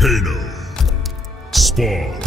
Kano. Spawn.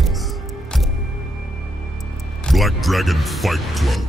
Black Dragon Fight Club.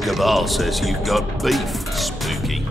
Kabal says you've got beef, Spooky.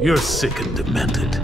You're sick and demented.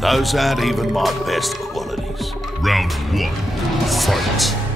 Those aren't even my best qualities. Round one. Fight.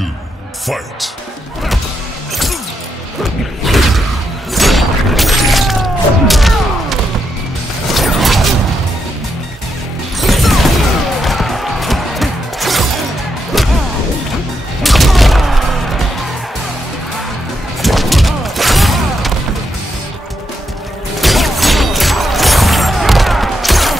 Two. Fight.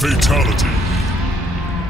Fatality.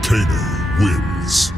Kano wins.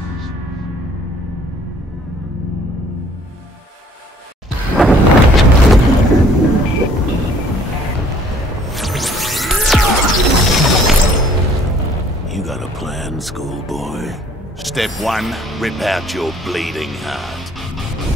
You got a plan, schoolboy? Step one, rip out your bleeding heart.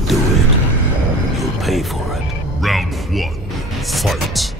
Do it. You'll pay for it. Round one. Fight.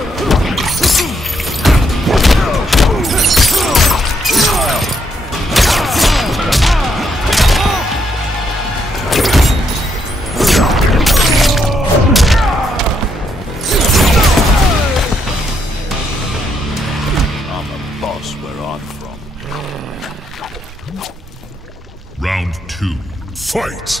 Fight!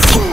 Fool!